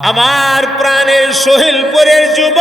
আমার প্রাণের সোহেলপুরের যুব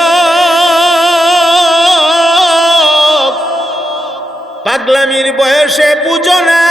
পাগলামির বয়সে বুঝো না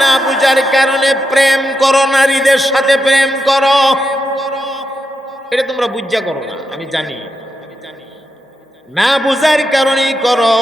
না বুঝার কারণে প্রেম করো, নারীদের সাথে প্রেম করো। এটা তোমরা বুঝা করো না, আমি জানি। না বুঝার কারণেই করো।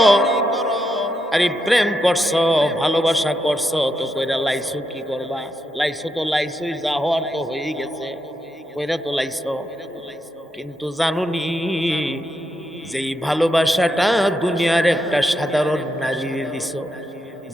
আরে প্রেম করছ, ভালোবাসা করছ, তো কইরা লাইছো কি করবা? লাইছো তো লাইছোই, যা হওয়ার তো হয়েই গেছে। কইরা তো লাইছো কিন্তু জানুনি যে এই ভালোবাসাটা দুনিয়ার একটা সাধারণ নারীরে দিছ,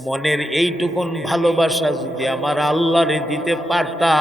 মনের এইটুকুন ভালোবাসা যদি আমার আল্লাহরে দিতে পারতা,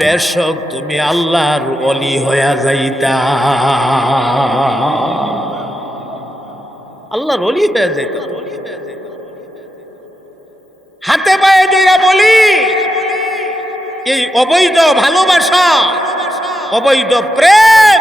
বেশক তুমি আল্লাহর অলি হইয়া যাইতা। আল্লাহর অলি হয়ে যাইতা। হাতে পায়ে দইরা বলি এই অবৈধ ভালোবাসা, অবৈধ প্রেম,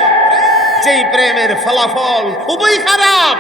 যেই প্রেমের ফলাফল খুবই খারাপ,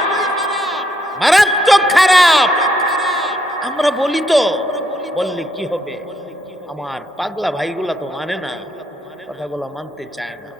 মারাত্মক খারাপ। আমরা বলি তো, বললে কি হবে? আমার পাগলা ভাইগুলা তো মানে না, কথাগুলো মানতে চায় না।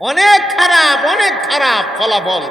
অনেক খারাপ অনেক খারাপ ফলাফল।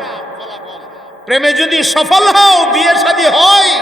প্রেমে যদি সফল হও, বিয়ে শাদী হয়,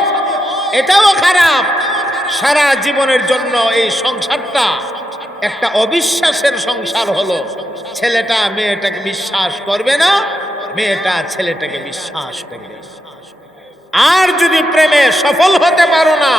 এটাও খারাপ। সারা জীবনের জন্য এই সংসারটা একটা অবিশ্বাসের সংসার হলো ছেলেটা মেয়েটাকে বিশ্বাস করবে না, মেয়েটা ছেলেটাকে বিশ্বাস করবে আর যদি প্রেমে সফল হতে পারো না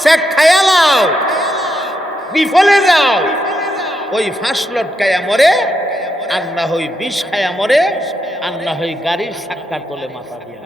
সে খায়ালাও বিফলে যাও, ওই ফাঁস লটকায়া মরে, আর না হই বিষ খায়া মরে, আর না হই গাড়ির সাক্ষাৎ তোলে মাথা দিয়ে।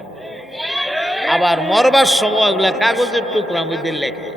আবার মরবার সময় ওগুলা কাগজের টুকরা মধ্যে লেখে।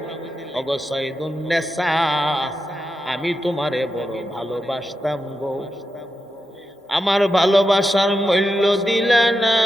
আমি তোমারে বড় ভালোবাসতাম গো। আমার ভালোবাসার মূল্য দিলা না।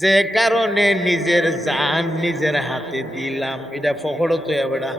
যে কারণে নিজের জান নিজের হাতে দিলাম। এটা ফখড়ো তো এবারা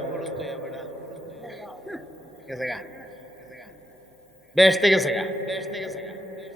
বেসতে গেছে গা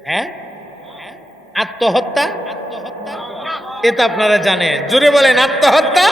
হ্যাঁ? আত্মহত্যা? এটা আপনারা জানেন। জুড়ে বলেন আত্মহত্যা?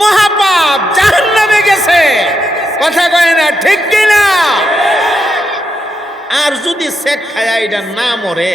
মহাপাপ জাহান নামে গেছে। কথা কয় না ঠিক কিনা? আর যদি শেখ খায়া এটা না মরে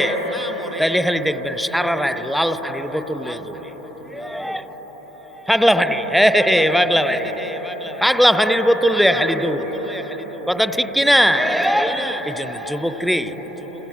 তাইলে খালি দেখবেন সারা রাত লাল পানির বোতল নিয়ে যাবে পাগলা হে, পাগলা ভাই পাগলা পানির বোতল লয়ে খালি দৌড়। কথা ঠিক কিনা? এই জন্য যুবক রে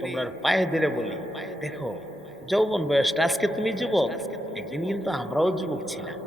তোমরা পায়ে ধরে বলি, দেখো, যৌবন বয়সটা, আজকে তুমি যুবক। একদিন কিন্তু আমরাও যুবক ছিলাম।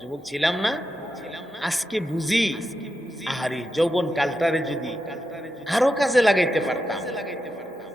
যুবক ছিলাম না? আজকে বুঝি আহারি যৌবন কালটারে যদি আরও কাজে লাগাইতে পারতাম,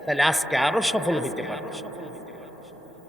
তাহলে আজকে আরও সফল হইতে পারতাম।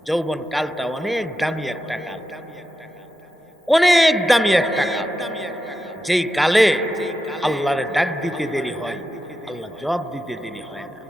যৌবন কালটা অনেক দামি একটা কাল। অনেক দামি একটা কাল। যেই কালে আল্লাহরে ডাক দিতে দেরি হয় জবাব দিতে দেরি হয় না।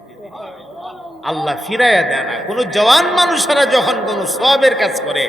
আল্লাহ ফিরাইয়া দেয় না। কোনো জওয়ান মানুষেরা যখন কোনো সবের কাজ করে,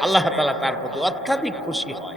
আল্লাহ তালা তার প্রতি অত্যাধিক খুশি হয়।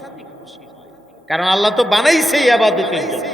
কারণ আল্লাহ তো বানাইছে আবাদতের জন্য।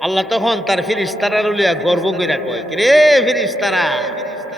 আল্লাহ তখন তার ফিরিস্তারা লইয়া গর্ব করে কয় রে ফিরিস্তারা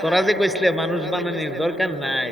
তোরা যে কইসলে মানুষ বানানোর দরকার নাই।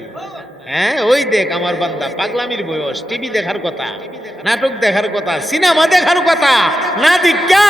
হ্যাঁ ওই দেখ আমার বান্দা, পাগলামির বয়স টিভি দেখার কথা, নাটক দেখার কথা, সিনেমা দেখার কথা, না দিকা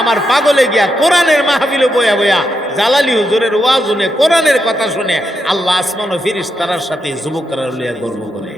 আমার পাগলে গিয়া কোরআনের মাহফিলে বয়া বয়া জালালি হুজুরের ওয়াজ শুনে, কোরআনের কথা শুনে, আল্লাহ আসমান ও ফিরিস্তারার সাথে যুবকরা রলিয়া গর্ব করে।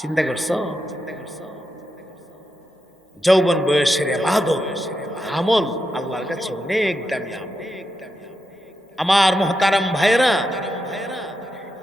চিন্তা করছ? চিন্তা করছ যৌবন বয়সের আবাদত আমল, আল্লাহর কাছে অনেক দামি আমল। আমার মহতারাম ভাইরা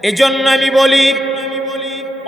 এজন্য আমি বলি,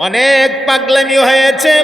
অনেক পাগলামি হয়েছে,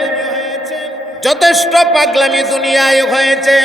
যথেষ্ট পাগলামি দুনিয়ায় হয়েছে।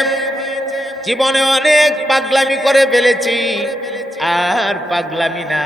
জীবনে অনেক পাগলামি করে ফেলেছি, আর পাগলামি না।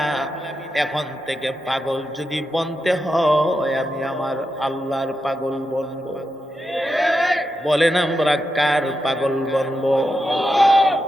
এখন থেকে পাগল যদি বনতে হয়, আমি আমার আল্লাহর পাগল বনবো। বলেন আমরা কার পাগল বনব?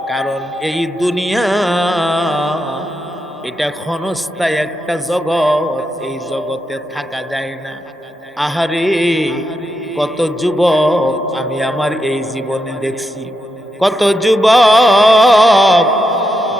কারণ এই দুনিয়া, এটা ক্ষণস্থায়ী একটা জগৎ, এই জগতে থাকা যায় না। আহারে, কত যুবক আমি আমার এই জীবনে দেখছি। কত যুবক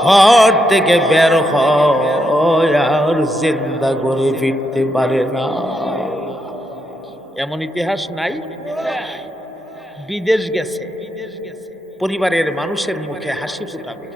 ঘর থেকে বের হয় আর জিন্দা করে ফিরতে পারে না। এমন ইতিহাস নাই। বিদেশ গেছে। পরিবারের মানুষের মুখে হাসি ফুটাবে।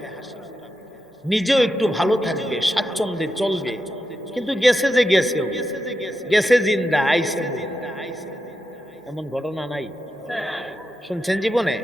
নিজেও একটু ভালো থাকবে, স্বাচ্ছন্দ্যে চলবে। কিন্তু গেছে যে গেছে গেছে জিন্দা আইসে এমন ঘটনা নাই। শুনছেন জীবনে?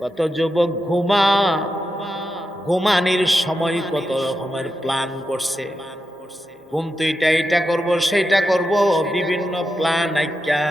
কত যুবক ঘুমা, ঘুমানির সময় কত রকমের প্ল্যান করছে। ঘুম তো এটা এটা করব, সেটা করব, বিভিন্ন প্ল্যান আইকা,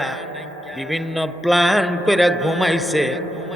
বিভিন্ন প্ল্যান করে ঘুমাইছে,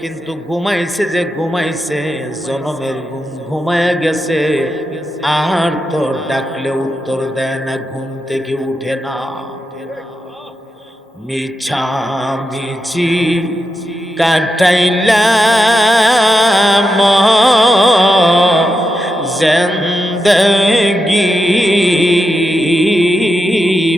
কিন্তু ঘুমাইছে যে ঘুমাইছে, জনমের ঘুম ঘুমায় গেছে, আর তো ডাকলে উত্তর দেয় না, ঘুম থেকে উঠে না। মিছা মিছি কাটাইলাম জেন্দগি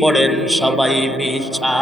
পড়েন সবাই মিছা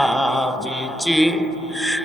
মিছি।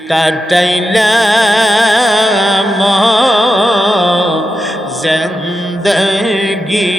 কাটাইলাম জেন্দগি।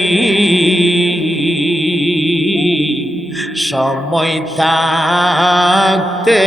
সময় থাকতে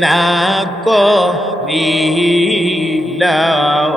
না করিলাম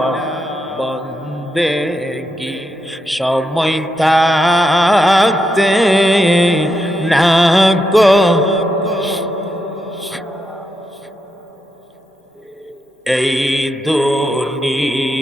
বন্দেগি। সময় থাকতে না কো এই দুনিয়া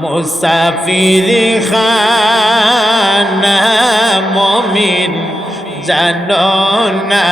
মুসাফির খানা মমিন জানো না।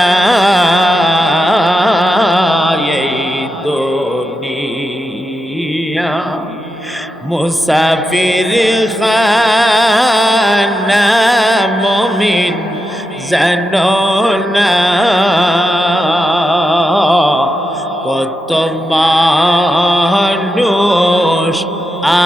মুসাফির খানা মমিন জানো না। কত মানুষ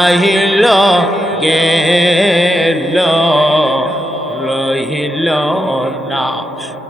আহিল গেল রহিল না।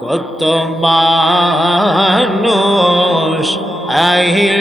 কত মানুষ আহিল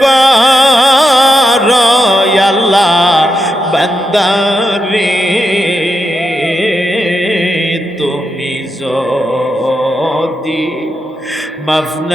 কর আল্লাহ বন্দারে তুমি যদি মফন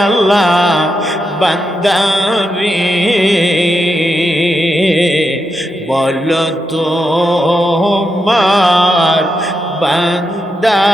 আল্লাহ বন্দারে বল তোমার বান্দা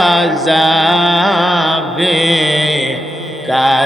যাবে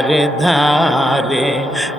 কার ধারে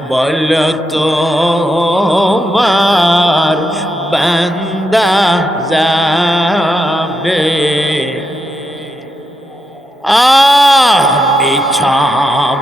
বল তোমার বান্দা যাবে। আহ মিছা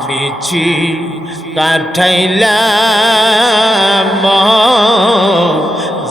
মিছি কাঠাইলাম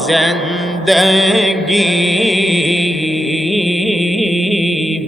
জিন্দগি।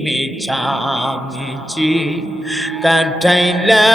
মিছা মিছি কাঠাইলাম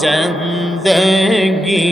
জিন্দগি।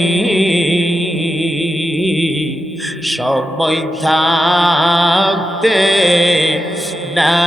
সময় থাকতে না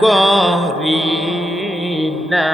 করি না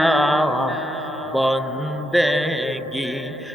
বন্দেগি।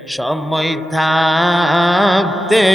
সময় থাকতে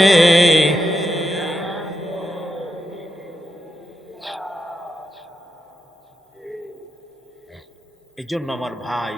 জন্য আমার ভাই।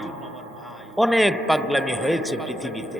অনেক পাগলামি হয়েছে পৃথিবীতে।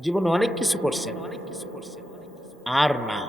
জীবনে অনেক কিছু করছেন। অনেক কিছু করছেন আর না।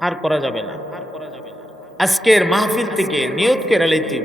আর করা যাবে না। আর করা যাবে না আজকের মাহফিল থেকে নিয়ত কেরালাইতে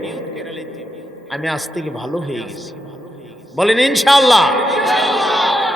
আমি আজ থেকে ভালো হয়ে গেছি। বলেন ইনশাআল্লাহ।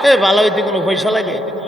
এ, ভালো হইতে কোনো পয়সা লাগে?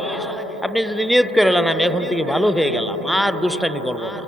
আপনি যদি নিয়ত করেলেন আমি এখন থেকে ভালো হয়ে গেলাম, আর দুষ্টামি করব না।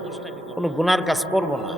কোনো গুনার কাজ করব না।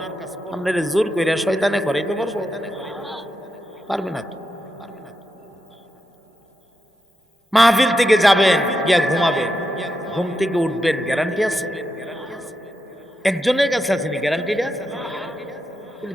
আপনার জোর করে শয়তানে করে তো পারব পারবে না তো। মাহফিল থেকে যাবেন, গিয়া ঘুমাবেন। ঘুম থেকে উঠবেন গ্যারান্টি আছে? একজনের কাছে আসেনি গ্যারান্টিটা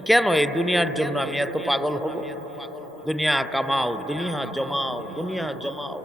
কেন এই দুনিয়ার জন্য আমি এত পাগল হব? দুনিয়া কামাও, দুনিয়া জমাও দুনিয়া জমাও।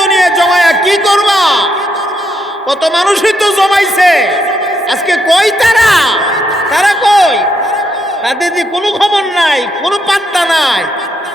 দুনিয়া জমায়া কি করবা? কত মানুষই তো জমাইছে। আজকে কই তারা? তারা কই? তাদের যে কোনো খবর নাই, কোনো পাত্তা নাই।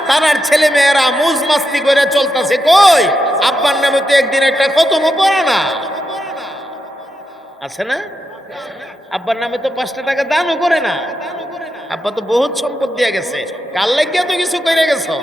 তারার ছেলে মেয়েরা মুজ মাস্তি করে চলতেছে কই? আব্বার নামে তো একদিন একটা খতম পড়ে না। আছে না? আব্বার নামে তো পাঁচটা টাকা দানও করে না। আব্বা তো বহুত সম্পদ দিয়ে গেছে। কাল লাগিয়া তো কিছু কইরা গেছো?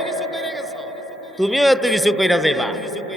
তুমিও এত কিছু কইরা যাইবা।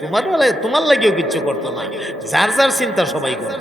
তোমার বেলায় তোমার লাগিও কিচ্ছু করতো না। যার যার চিন্তা সবাই করে।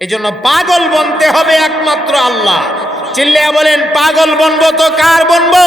এই জন্য পাগল বনতে হবে একমাত্র আল্লাহ। চিল্লিয়া বলেন, পাগল বনবো তো কার বনবো?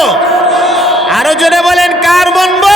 আরও জোরে বলেন, কার বনবো?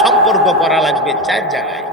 সম্পর্ক করা লাগবে চার জায়গায়।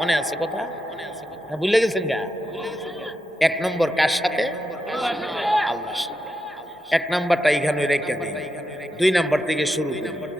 মনে আছে কথা? না, ভুলে গেছেন গা? এক নম্বর কার সাথে? আল্লাহর সাথে। এক নাম্বারটা এখানে রেখে দিই। দুই নাম্বার থেকে শুরু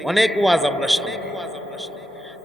অনেক ওয়াজ আমরা শুনি।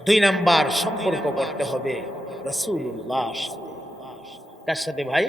দুই নাম্বার সম্পর্ক করতে হবে রসুল্লাহ কার সাথে ভাই?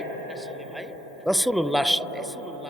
রসুল্লাহর সাথে।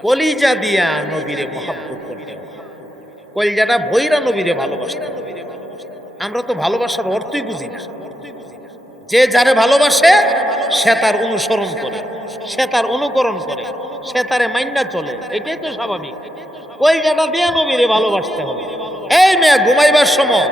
কলিজা দিয়া নবীরে মহাব্বত করতে কলিজাটা ভৈরা নবীরে ভালোবাসতে আমরা তো ভালোবাসার অর্থই বুঝি না। যে যারে ভালোবাসে, সে তার অনুসরণ করে। সে তার অনুকরণ করে, সে তারে মাইন্না চলে, এটাই তো স্বাভাবিক। কলিজাটা দিয়া নবীরে ভালোবাসতে হবে? এই মেয়ে ঘুমাইবার সময়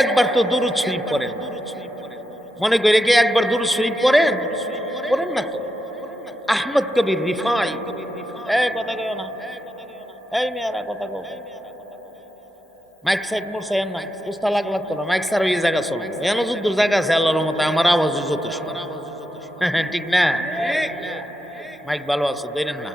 একবার তো দুরুদ শরীফ পড়েন মনে করে কি একবার দুরুদ শরীফ পড়েন পড়েন না তো। আহমদ কবির রিফাই। কথা কয় কথা মাইক সাইড মোর সাইন উস্তা না, মাইক সার ওই জায়গা চলে। এন যুদ্ধর জায়গা আছে, আল্লাহর মতো আমার আওয়াজ যথেষ্ট ঠিক না? মাইক ভালো আছে দৈরেন না।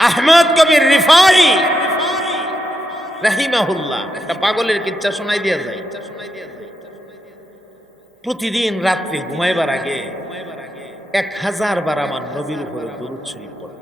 আহমদ কবির রিফাই রাহিমাহুল্লাহ, একটা পাগলের কিচ্ছা শোনাই দিয়া যায়। প্রতিদিন রাত্রে ঘুমাইবার আগে এক হাজার বার আমার নবীর উপরে দরুদ শরীফ পড়ে।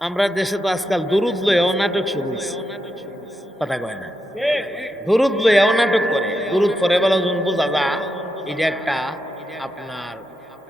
আমরা দেশে তো আজকাল দুরুদ লয়েও নাটক শুরু হয়েছে কথা কয় না? দুরুদ লয়েও নাটক করে। দুরুদ পরে বলা যখন বোঝা যা, এটা একটা আপনার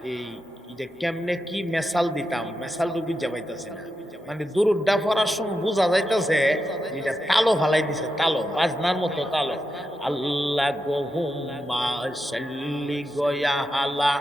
এই এটা কেমনে কি মেসাল দিতাম মেসাল ডুবি যাবাইতেছে না। মানে দুরুদটা পড়ার সময় বোঝা যাইতেছে এটা তালো ফালাই দিছে, তালো, বাজনার মতো তালো। আল্লাহ গোহুম্মা সাল্লি গয়া হালা,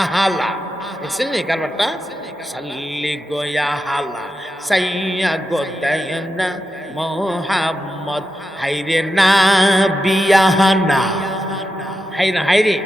আহালা। দেখছেন নি কারবারটা? সাল্লি গয়া হালা, সাইয়া গোদায়না মোহাম্মদ, হাইরে না বিয়াহানা হাইরে হাইরে,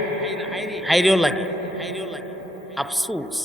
হাইরেও লাগে। আফসুস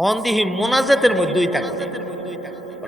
অন্দিহি মোনাজাতের মধ্যেই থাকে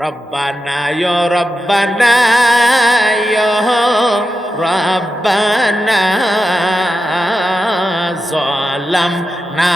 রব্বানা রব্বানা রব্বানা জলাম না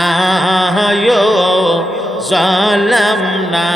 জলাম না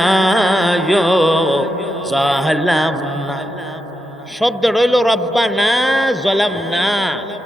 জলাম শব্দ রইল রব্বা না জলাম না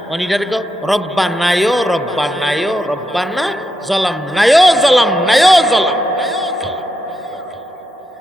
অনিটার রব্বা নায়ো রব্বা নায়ো রব্বা না জলাম। নায়ো জলাম নায়ো জলাম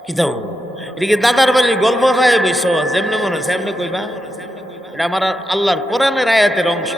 কি যাও এদিকে দাদার বাড়ির গল্প পায় বইস যেমনি মনে হচ্ছে, এমনি কইবা? এটা আমার আল্লাহর কোরআনের আয়াতের অংশ।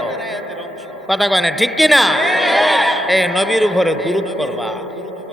কথা কয় না, ঠিক কিনা? এ, নবীর উপরে গুরুত করবা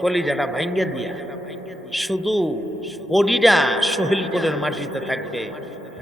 কলিজাটা ভাঙ্গে দিয়া। শুধু বডিটা সহিলপুরের মাটিতে থাকবে।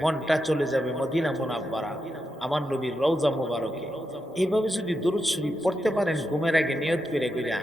মনটা চলে যাবে মদিনা মোনাব্বারা, আমার নবীর রৌজা মোবারকে। এইভাবে যদি দরুদ শরীফ পড়তে পারেন, ঘুমের আগে নিয়ত করে কইরা,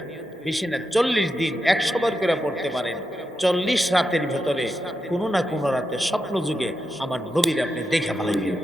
বেশি না, চল্লিশ দিন, একশো বার করে পড়তে পারেন। চল্লিশ রাতের ভেতরে কোনো না কোনো রাতে স্বপ্ন যুগে আমার নবীর আপনি দেখে ফেলাইবেন।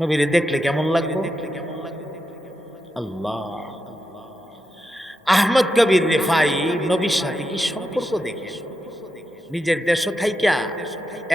নবীরে দেখলে কেমন লাগবে? দেখলে কেমন লাগবে আল্লাহ। আহমদ কবির রেফাই নবীর সাথে কি সম্পর্ক দেখে নিজের দেশ থাইকা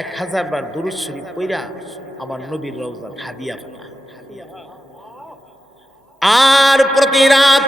এক হাজার বার দুরুদ শরীফ পইরা আমার নবীর রওজা হাদিয়া ফেলা। আর প্রতি রাত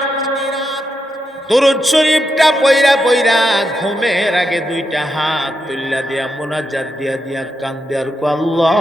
দুরুদ শরীফটা পইরা পইরা ঘুমের আগে দুইটা হাত তুল্লা দিয়া, মোনাজাত দিয়া দিয়া কান দেয়ার আল্লাহ,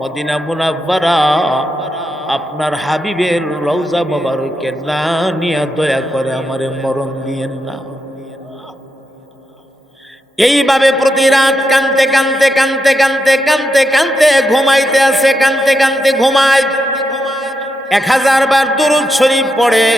মদিনা মুনাব্বারা, আপনার হাবিবের রওজা মোবারকে না, নিয়া দয়া করে আমারে মরণ দিয়েন না। এইভাবে প্রতি রাত কানতে কানতে কানতে কানতে কানতে কানতে ঘুমাইতে আসে, কানতে কানতে ঘুমায়। এক হাজার বার দুরুদ শরীফ পড়ে,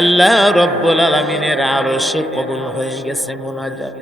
আল্লাহ রব্বুল আলমিনের আরও সে কবুল হয়ে গেছে, মোনাজাত।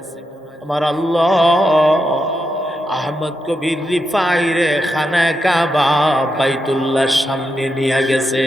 আমার আল্লাহ আহমদ কবির রিফাই রে খানা কাবা বাইতুল্লাহ সামনে নিয়ে গেছে।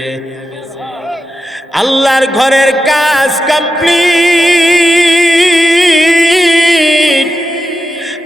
আল্লাহর ঘরের কাজ কমপ্লিট।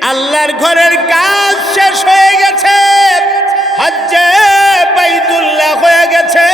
আল্লাহর ঘরের কাজ শেষ হয়ে গেছে। হজ্জে বাইতুল্লাহ হয়ে গেছে।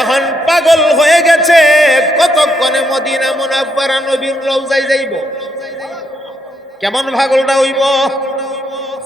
এখন পাগল হয়ে গেছে। কতক্ষণে মদিনা মুনাফারা নবীর রওজায় যাইব? কেমন পাগলটা হইব?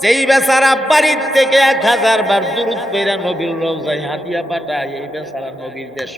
যেই বেচারা বাড়ির থেকে এক হাজার বার দূরত পেরা নবীর রওজায় হাতিয়া পাঠায়, এই বেচারা নবীর দেশ।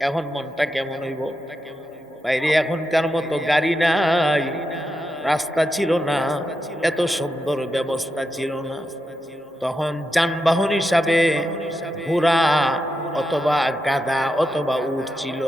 এখন মনটা কেমন হইব? বাইরে এখনকার মতো গাড়ি নাই। রাস্তা ছিল না, এত সুন্দর ব্যবস্থা ছিল না। তখন যানবাহন হিসাবে ঘোড়া অথবা গাদা অথবা উট ছিল।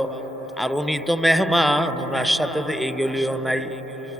আর উনি তো মেহমান, ওনার সাথে তো এগুলিও নাই।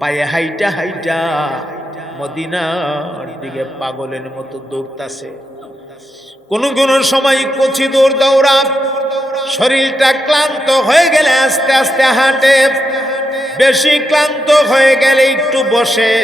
পায়ে হাইটা হাইটা মদিনার দিকে পাগলের মতো দৌড়তাছে। কোন কোন সময় কচি দৌড় দৌড়া, শরীরটা ক্লান্ত হয়ে গেলে আস্তে আস্তে হাঁটে। বেশি ক্লান্ত হয়ে গেলে একটু বসে,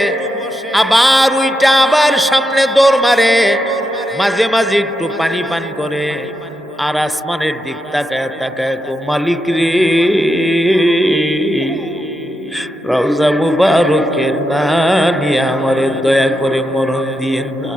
আবার উইটা আবার সামনে দৌড় মারে, মাঝে মাঝে একটু পানি পান করে, আর আসমানের দিক তাকায় তাকায় কো, মালিক রে, রওজা মুবারকের না নিয়ে আমারে দয়া করে মরণ দিয়ে না।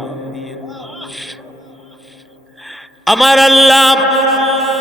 আমার আল্লাহ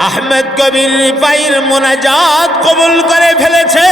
আহমেদ কবির রিফাইর মোনাজাত কবুল করে ফেলেছে।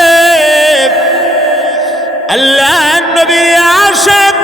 আল্লাহ নবীর আশেক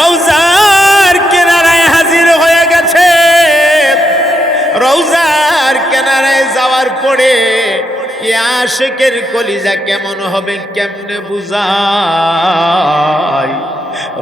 রওজার কিনারায় হাজির হয়ে গেছে। রওজার কিনারায় যাওয়ার পরে আশেকের কলিজা কেমন হবে, কেমনে বুঝায়?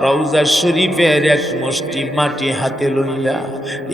রওজা শরীফের এক মুষ্টি মাটি হাতে লইয়া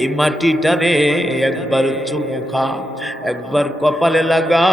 এই মাটিটারে একবার চুমু খা, একবার কপালে লাগা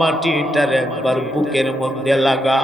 মাটিটার একবার বুকের মধ্যে লাগা।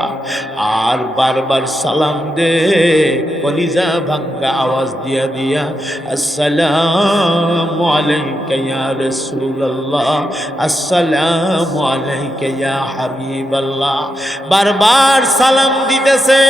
আর বারবার সালাম দে, কলিজা ভাঙ্গা আওয়াজ দিয়া দিয়া, আসসালাম আলাইকা ইয়া রাসূলুল্লাহ, আসসালামু আলাইকা হাবিবাল্লাহ। বারবার সালাম দিতেছে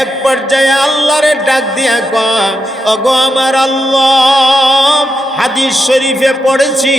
এক পর্যায়ে আল্লাহরে ডাক দিয়া কয় অগো আমার আল্লাহ হাদিস শরীফে পড়েছি।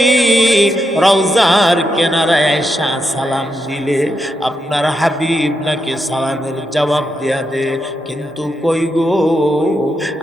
রওজার কেনারায় আয়সা সালাম দিলে, আপনার হাবিব নাকি সালামের জবাব দেয়া দে। কিন্তু কই গো,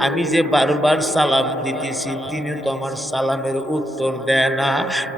আমি যে বারবার সালাম দিতেছি, তিনি তো আমার সালামের উত্তর দেয় না।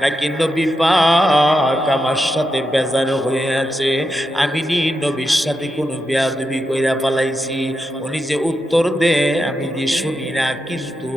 নাকি নবী পাক আমার সাথে বেজার হয়ে আছে? আমি নি নবীর সাথে কোনো বেয়াদবি কইরা পালাইছি উনি যে উত্তর দে আমি যে শুনি না, কিন্তু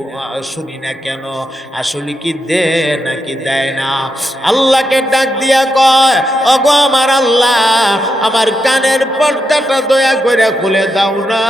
শুনি না কেন? আসলে কি দে নাকি দেয় না? আল্লাহকে ডাক দিয়া কয় অগো আমার আল্লাহ, আমার কানের পর্দাটা দয়া করে খুলে দাও না।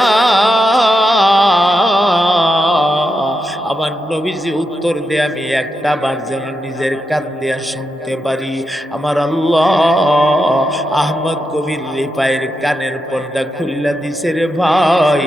আমার নবীজি উত্তর দে আমি একটা বার যেন নিজের কান দিয়া শুনতে পারি। আমার আল্লাহ আহমদ কবির রিপায়ের কানের পর্দা খুল্লা দিছে রে ভাই।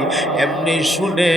এমনি শুনে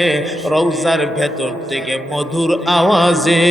রৌজার ভেতর থেকে মধুর আওয়াজে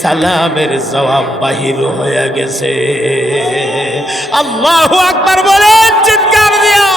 সালামের জবাব বাহির হয়ে গেছে। আল্লাহু আকবার বলে চিৎকার দিয়া।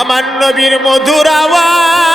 আমার নবীর মধুর আওয়াজ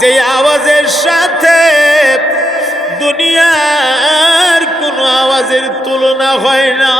যে আওয়াজের সাথে দুনিয়ার কোনো আওয়াজের তুলনা হয় না।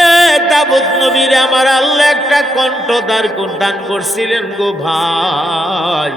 এ দাবুদ নবীর আমার আল্লাহ একটা কণ্ঠদার দান করছিলেন গো ভাই।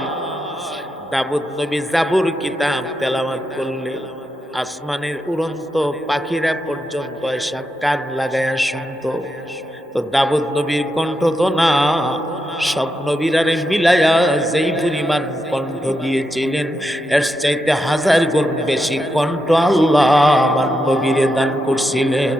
দাবুদ নবী জাবুর কিতাব তেলাওয়াত করলে আসমানের উড়ন্ত পাখিরা পর্যন্ত এসা কান লাগায়া শুনত। তো দাবুদ নবীর কণ্ঠ তো না, সব নবীর নবীরারে মিলায়া যেই পরিমাণ কণ্ঠ দিয়েছিলেন, এর চাইতে হাজার গুণ বেশি কণ্ঠ আল্লাহ আমার নবীরে দান করছিলেন।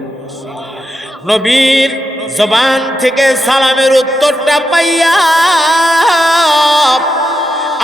নবীর জবান থেকে সালামের উত্তরটা পাইয়া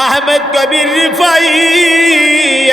আহমেদ কবির রিফাই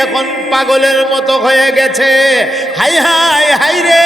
এখন পাগলের মতো হয়ে গেছে। হাই হাই হাই রে,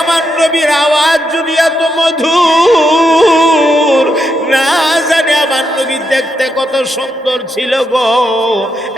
আমার নবীর আওয়াজ যদি এত মধুর, না জানে আমার নবী দেখতে কত সুন্দর ছিল গো।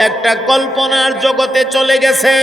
একটা কল্পনার জগতে চলে গেছে।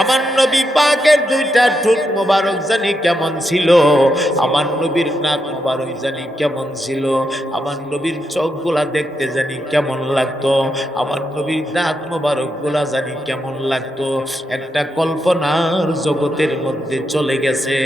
আমার নবী পাকের দুইটা ঠোঁট মোবারক জানি কেমন ছিল। আমার নবীর নাক মোবারক জানি কেমন ছিল। আমার নবীর চোখগুলা দেখতে জানি কেমন লাগতো। আমার নবীর নাক মোবারকগুলা জানি কেমন লাগতো। একটা কল্পনার জগতের মধ্যে চলে গেছে।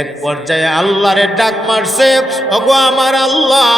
এক পর্যায়ে আল্লাহরে ডাক মারছে, ওগো আমার আল্লাহ,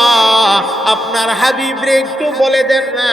আপনার হাবিবরে একটু বলে দেন না।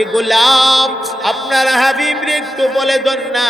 এ গোলাম, আপনার হাবিবরে একটু বলে দেন না।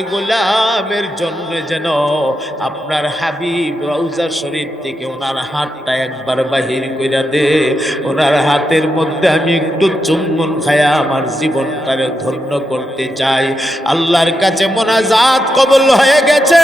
এ গোলামের জন্য যেন আপনার হাবিব রৌজা শরীফ থেকে ওনার হাতটা একবার বাহির কইরা দে। ওনার হাতের মধ্যে আমি একটু চুম্বন খায়া আমার জীবনটারে ধন্য করতে চাই। আল্লাহর কাছে মোনাজাত কবল হয়ে গেছে।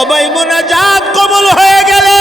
অবাই মোনাজাত কবল হয়ে গেলে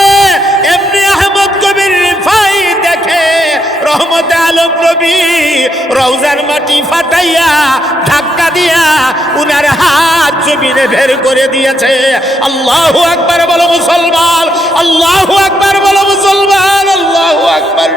এমনি আহমদ কবির রিফাই দেখে রহমতে আলম নবী রৌজার মাটি ফাটাইয়া, ধাক্কা দিয়া উনার হাত জমিনে বের করে দিয়েছে। আল্লাহ আকবার বলো মুসলমান, আল্লাহ আকবার বলো মুসলমান, আল্লাহ আকবার।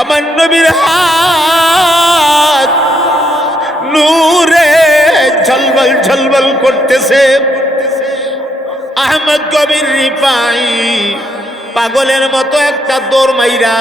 আমার নবীর হাত নূরে ঝলবল ঝলবল করতেছে। আহমদ কবির রিপাই পাগলের মতো একটা দৌড় মাইরা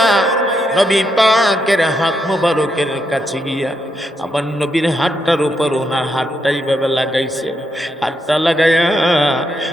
নবী পাকের হাত মোবারকের কাছে গিয়া আমার নবীর হাতটার উপর ওনার হাতটাই ভাবে লাগাইছে। হাতটা লাগাইয়া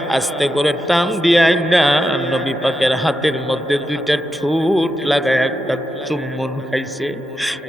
আস্তে করে টান দিয়ে না নবী পাকের হাতের মধ্যে দুইটা ঠোঁট লাগায় একটা চুম্বন খাইছে।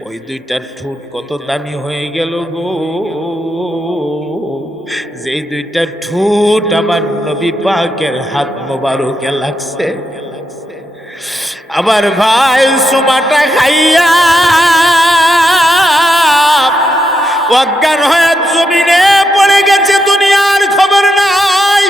ওই দুইটা ঠোঁট কত দামি হয়ে গেল গো। যে দুইটা ঠোঁট আমার নবী পাকের হাত মোবারকে লাগছে। আবার ভাই সুমাটা খাইয়া অজ্ঞান হয়ে জমিনে পড়ে গেছে দুনিয়ার খবর নাই।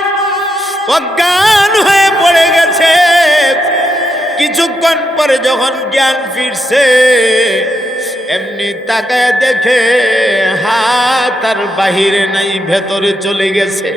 অজ্ঞান হয়ে পড়ে গেছে। কিছুক্ষণ পরে যখন জ্ঞান ফিরছে, এমনি তাকায় দেখে হাত আর বাহিরে নাই, ভেতরে চলে গেছে।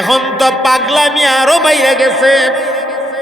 এখন তো পাগলামি আরও বাইরে গেছে।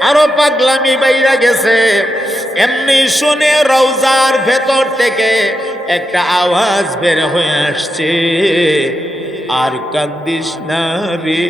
আরও পাগলামি বাইরা গেছে। এমনি শুনে রৌজার ভেতর থেকে একটা আওয়াজ বের হয়ে আসছে। আর কান্দিস না রে,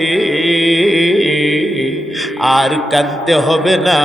আর কাঁদতে হবে না।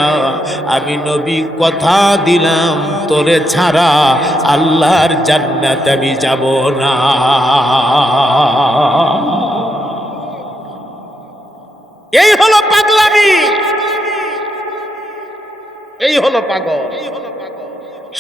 আমি নবী, কথা দিলাম তোরে ছাড়া আল্লাহর জান্নাত আমি যাব না। এই হলো পাগলামি। এই হলো পাগল।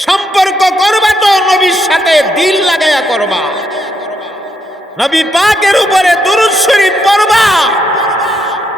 সম্পর্ক করবা তো নবীর সাথে, দিল লাগাইয়া করবা। নবী পাকের উপরে দুরুদ শরীফ পড়বা।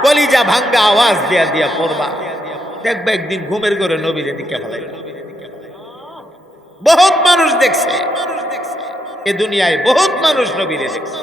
কলিজা ভাঙ্গা আওয়াজ দিয়া দিয়া পড়বা। দেখবে একদিন ঘুমের করে নবীর দিকে ফেলাই বহুত মানুষ দেখছে। এ দুনিয়ায় বহুত মানুষ নবীর দেখছে।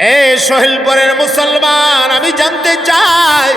এ সোহেলপুরের মুসলমান, আমি জানতে চাই,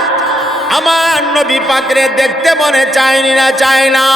আমার নবী পাকরে দেখতে মনে চায়নি না চায় না?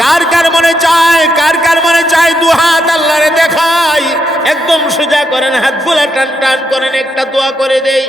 কার কার মনে চায়, কার কার মনে চায়? দু হাত আল্লাহরে দেখাই। একদম সোজা করেন হাতগুলা টান টান করেন, একটা দোয়া করে দেই।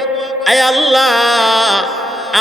আয় আল্লাহ,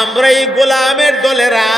আমরা এই গোলামের দলেরা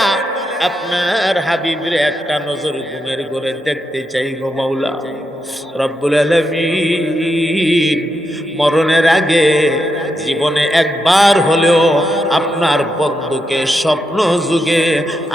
আপনার হাবিবরে একটা নজর ঘুমের ঘরে দেখতে চাই গো মাওলা। রব্বুল আলামিন, মরণের আগে জীবনে একবার হলেও আপনার বন্ধুকে স্বপ্ন যুগে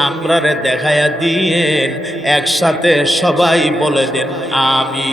আমরারে দেখায়া দিয়েন, একসাথে সবাই বলে দেন আমি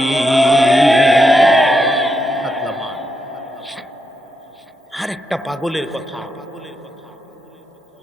আরেকটা পাগলের কথা।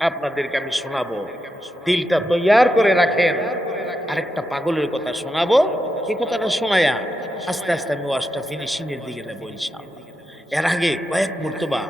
আপনাদেরকে আমি শোনাবো। দিলটা তৈয়ার করে রাখেন। আরেকটা পাগলের কথা শোনাবো। এই কথাটা শোনায়া আস্তে আস্তে আমি ওয়াজটা ফিনিশিং এর দিকে নেব ইনশাআল্লাহ। এর আগে কয়েক মুর্তবা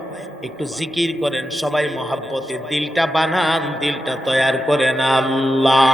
একটু জিকির করেন, সবাই মহাব্বতে দিলটা বানান, দিলটা তৈয়ার করেন। আল্লাহ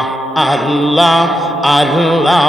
আল্লাহ আল্লাহ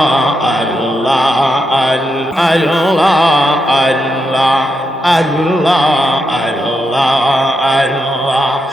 আল্লাহ আল্লাহ আল্লাহ আল্লাহ আল্লাহ আল্লাহ।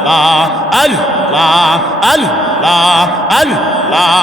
আল্লাহ আল্লাহ আল্লাহ আল্লাহ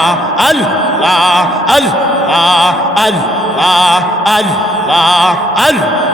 আল্লাহ আল্লাহ আল্লাহ আল্লাহ আল্লাহ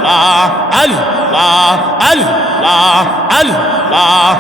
আল্লাহ আল্লাহ আল্লাহ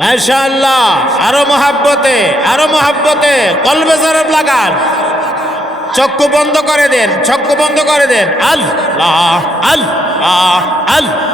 মাশাআল্লাহ, আরও মহাব্বতে আরও মহাব্বতে, কলবে জরব লাগান। চক্ষু বন্ধ করে দেন, চক্ষু বন্ধ করে দেন। আল্লাহ আল্লাহ আল্লাহ।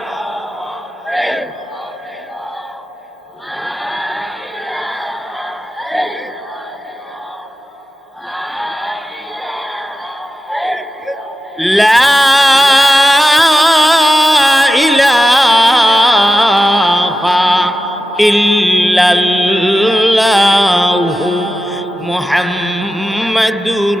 মোহাম্মদুর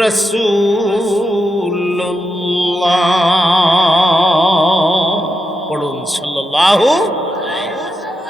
রসুল্লাহ পড়ুন সাল্লাল্লাহু